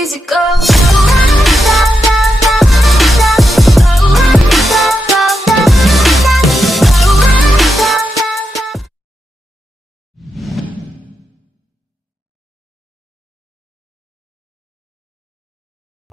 easy go.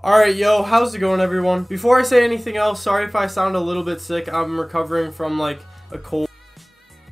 Alright, yo, how's it going, everyone? Before I say anything else, sorry if I sound a little bit sick. I'm recovering from, like, a cold.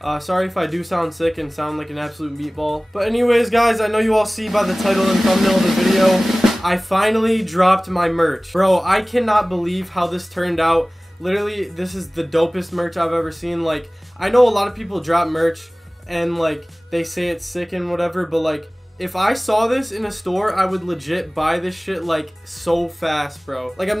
Uh, sorry if I do sound sick and sound like an absolute meatball. But anyways, guys, I know you all see by the title and thumbnail of the video, I finally dropped my merch. Bro, I cannot believe how this turned out. Literally, this is the dopest merch I've ever seen. Like, I know a lot of people drop merch and, like, they say it's sick and whatever, but, like, if I saw this in a store, I would legit buy this shit like so fast, bro. Like I'm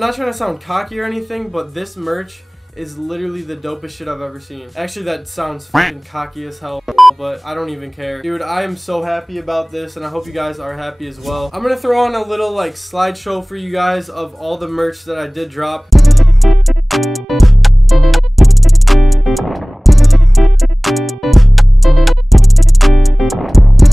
not trying to sound cocky or anything, but this merch is literally the dopest shit I've ever seen. Actually, that sounds fucking cocky as hell, but I don't even care. Dude, I am so happy about this, and I hope you guys are happy as well. I'm gonna throw on a little like slideshow for you guys of all the merch that I did drop.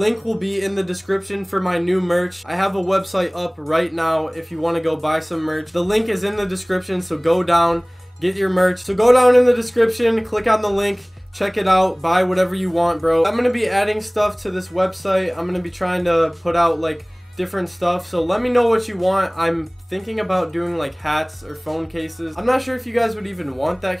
Link will be in the description for my new merch. I have a website up right now if you want to go buy some merch. The link is in the description, so go down, get your merch. So go down in the description, click on the link, check it out, buy whatever you want, bro. I'm going to be adding stuff to this website. I'm going to be trying to put out like different stuff. So let me know what you want. I'm thinking about doing like hats or phone cases. I'm not sure if you guys would even want that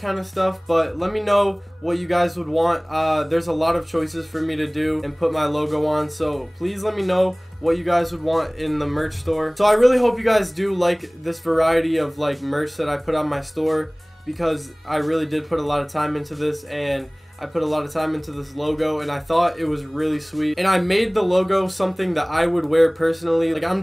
kind of stuff, but let me know what you guys would want. Uh, there's a lot of choices for me to do and put my logo on. So please let me know what you guys would want in the merch store. So I really hope you guys do like this variety of like merch that I put on my store because I really did put a lot of time into this and I put a lot of time into this logo and I thought it was really sweet. And I made the logo something that I would wear personally. Like I'm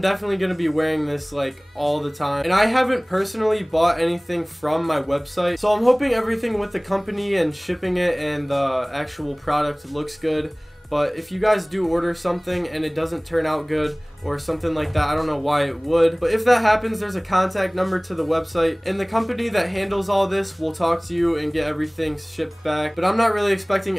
definitely going to be wearing this like all the time. And I haven't personally bought anything from my website. So I'm hoping everything with the company and shipping it and the actual product looks good. But if you guys do order something and it doesn't turn out good or something like that, I don't know why it would. But if that happens, there's a contact number to the website. And the company that handles all this will talk to you and get everything shipped back. But I'm not really expecting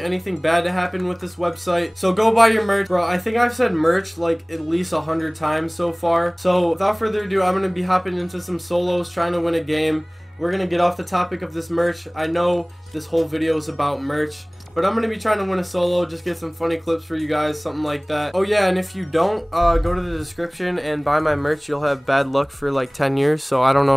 anything bad to happen with this website. So go buy your merch. Bro, I think I've said merch like at least a hundred times so far. So without further ado, I'm going to be hopping into some solos, trying to win a game. We're going to get off the topic of this merch. I know this whole video is about merch. But I'm going to be trying to win a solo, just get some funny clips for you guys, something like that. Oh yeah, and if you don't, uh, go to the description and buy my merch. You'll have bad luck for like 10 years, so I don't know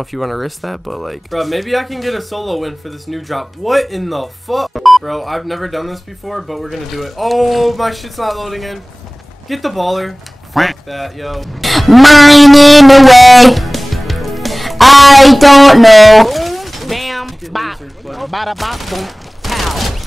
if you want to risk that, but like... Bro, maybe I can get a solo win for this new drop. What in the fuck? Bro, I've never done this before, but we're going to do it. Oh, my shit's not loading in. Get the baller. Fuck that, yo. Mining away. I don't know. Bam, bop, bada bop, boom,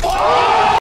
pow.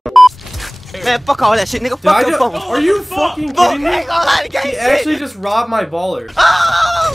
Man, fuck all that shit, nigga. Did Fuck your phone. Are you fucking Fuck, kidding me? ain't gonna He shit. actually just robbed my baller. Oh!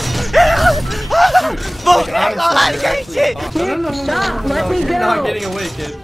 Fuck, Like, ain't gonna lie, honestly, gang shit. No, no, Stop, no, no, let me go. You're not getting away, kid.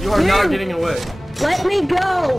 You are not getting away. Let me go.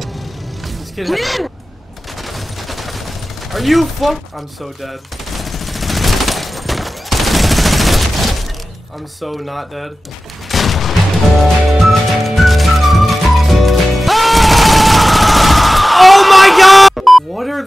This kid. Dude. Are you fuck? I'm so dead. I'm so not dead.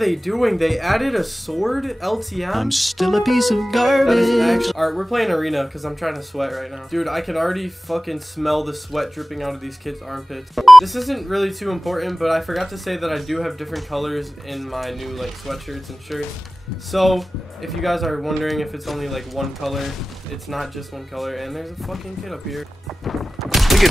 They doing? They added a sword LTM? I'm still a piece of That is garbage. Alright, we're playing arena because I'm trying to sweat right now. Dude, I can already fucking smell the sweat dripping out of these kids' armpits. This isn't really too important, but I forgot to say that I do have different colors in my new like sweatshirts and shirts. So, if you guys are wondering if it's only like one color, it's not just one color. And there's a fucking kid up here. Look at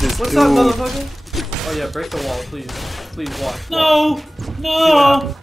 this What's dude. up, motherfucker? Oh yeah, break the wall, please. Please watch. No, watch. no.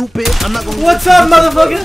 Stupid. I'm not gonna. What's up, motherfucker?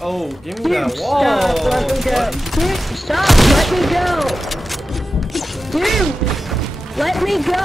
Oh, give me Dude, that wall. stop. Let me go. Dude, stop. Let me go. Dude. Let me go.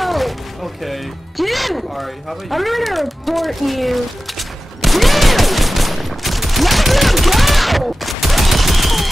Okay. Dude. Alright, how about I'm gonna report you. Dude. Let me go.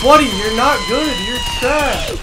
Buddy, you're not good. You're trash.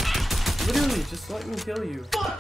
Literally, just let me kill you. Are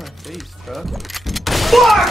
face, bro. Fuck!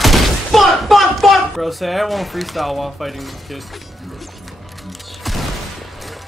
Fuck! Fuck! Fuck! Bro, say I won't freestyle while fighting this kid.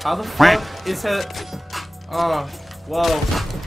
How the fuck is that? Uh, whoa.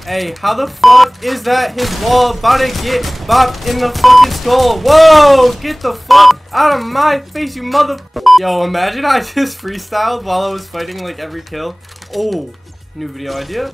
Hey, how the fuck is that his wall about to get bopped in the fucking skull? Whoa! Get the fuck out of my face, you mother. Yo, imagine I just freestyled while I was fighting like every kill. Oh, new video idea.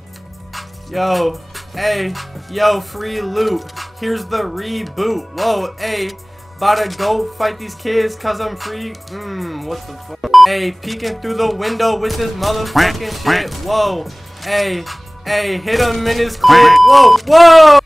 Yo, hey, yo, free loot. Here's the reboot. Whoa, hey, about to go fight these kids cause I'm free. Mmm, what the fuck? Hey, peeking through the window with this motherfucking shit. Whoa, hey, hey, hit him in his clit. Whoa, whoa!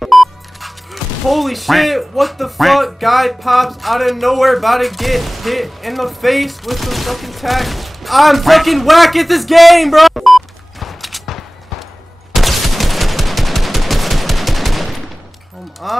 Holy shit, what the fuck? Guy pops out of nowhere, about to get hit in the face with some fucking tack. I'm fucking whack at this game, bro!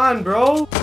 On, bro. Oh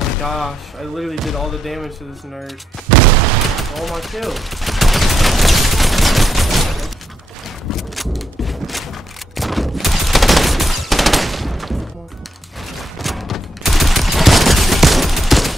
my gosh, I literally did all the damage to this nerd. All my kills.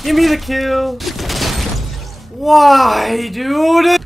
Give me the kill. Why, dude?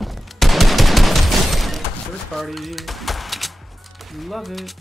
Third party. Love it.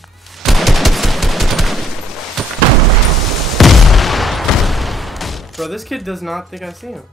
Bro, this kid does not think I see him.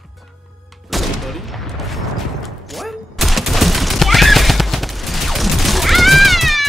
Really, buddy? What?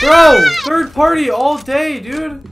Bro, third party all day, dude.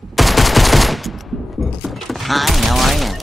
Hi, how are you?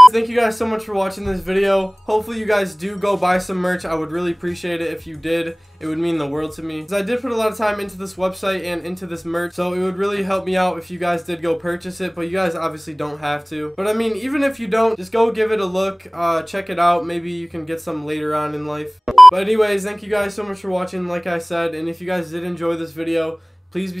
Thank you guys so much for watching this video. Hopefully you guys do go buy some merch. I would really appreciate it if you did. It would mean the world to me. I did put a lot of time into this website and into this merch. So it would really help me out if you guys did go purchase it. But you guys obviously don't have to. But I mean, even if you don't, just go give it a look. Uh, check it out. Maybe you can get some later on in life. But anyways, thank you guys so much for watching, like I said. And if you guys did enjoy this video, please be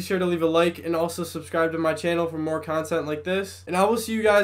sure to leave a like and also subscribe to my channel for more content like this. And I will see you guys.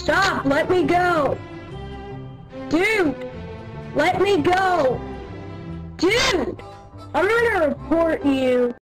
Stop! Let me go! Dude! Let me go! Dude! I'm gonna report you.